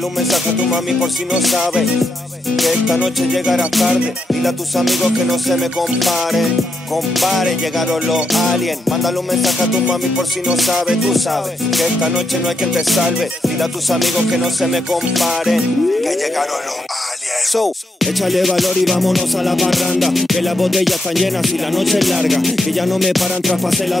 Mándale un mensaje a tu mami por si no sabe que esta noche llegarás tarde. Dile a tus amigos que no se me comparen. Compare, llegaron los aliens. Mándale un mensaje a tu mami por si no sabe. Tú sabes que esta noche no hay quien te salve. Dile a tus amigos que no se me comparen. Que llegaron los aliens. So, échale valor y vámonos a la parranda. Que las botellas están llenas y la noche es larga. Que ya no me paran, traspasé la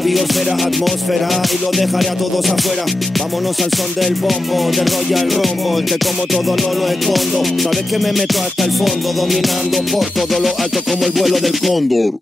biosfera, atmósfera. Y lo dejaré a todos afuera. Vámonos al son del bombo, de Royal Rumble. Que como todo no lo escondo. Sabes que me meto hasta el fondo, dominando por todo lo alto como el vuelo del cóndor.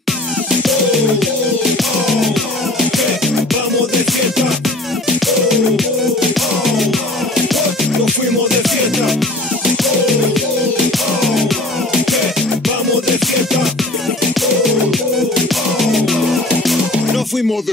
Fuimos.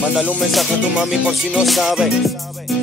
Mándale un mensaje a tu mami por si no sabe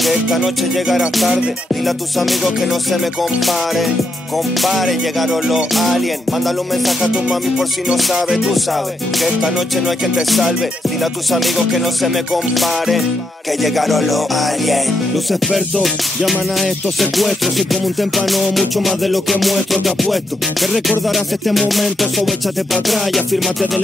que esta noche llegarás tarde. Dile a tus amigos que no se me comparen. Compare, llegaron los aliens. Mándale un mensaje a tu mami por si no sabe. Tú sabes que esta noche no hay quien te salve. Dile a tus amigos que no se me comparen. Que llegaron los aliens. Los expertos llaman a estos secuestros. Soy como un tempano, mucho más de lo que muestro. Te apuesto que recordarás este momento. So échate para atrás y afírmate del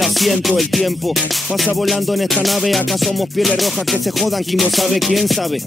asiento. El tiempo pasa volando en esta nave. Acá somos pieles rojas que se jodan. Quien no sabe, quién sabe.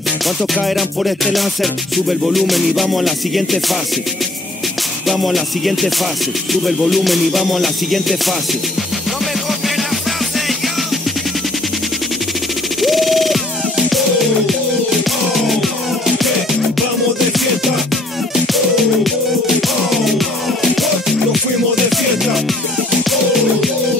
¿Cuántos caerán por este láser? Sube el volumen y vamos a la siguiente fase. Vamos a la siguiente fase. Sube el volumen y vamos a la siguiente fase.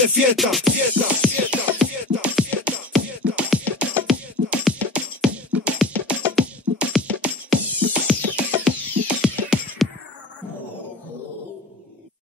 de fiesta.